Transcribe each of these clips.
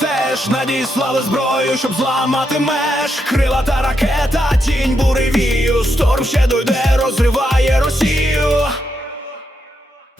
теж надіслали зброю, щоб зламати меж. Крила та ракета, тінь буревію. Сторм ще дойде, розриває Росію.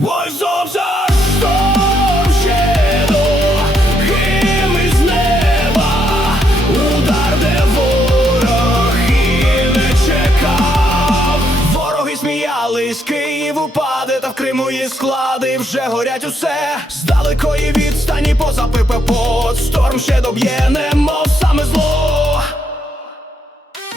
Voice of the Storm Shadow Гим із неба Удар, де ворог і не чекав Вороги сміялись, Київ упаде, та в Криму є склади вже горять усе З далекої відстані поза ППП Сторм ще доб'є, немов саме зло.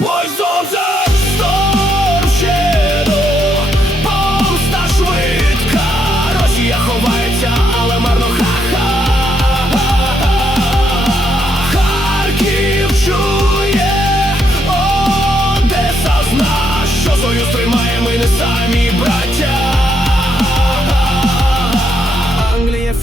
Voice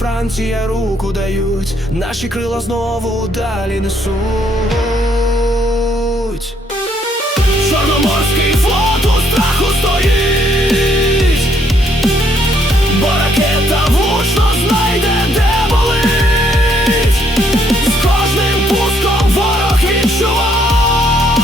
Франція руку дають, наші крила знову далі несуть. Чорноморський флот у страху стоїть, бо ракета влучно знайде, де болить. З кожним пуском ворог відчував,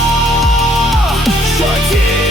що тінь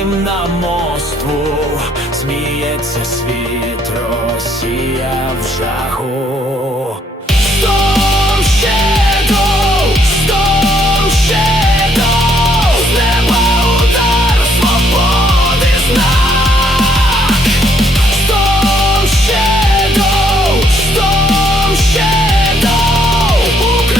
рім на моству, сміється світ, Росія в жаху.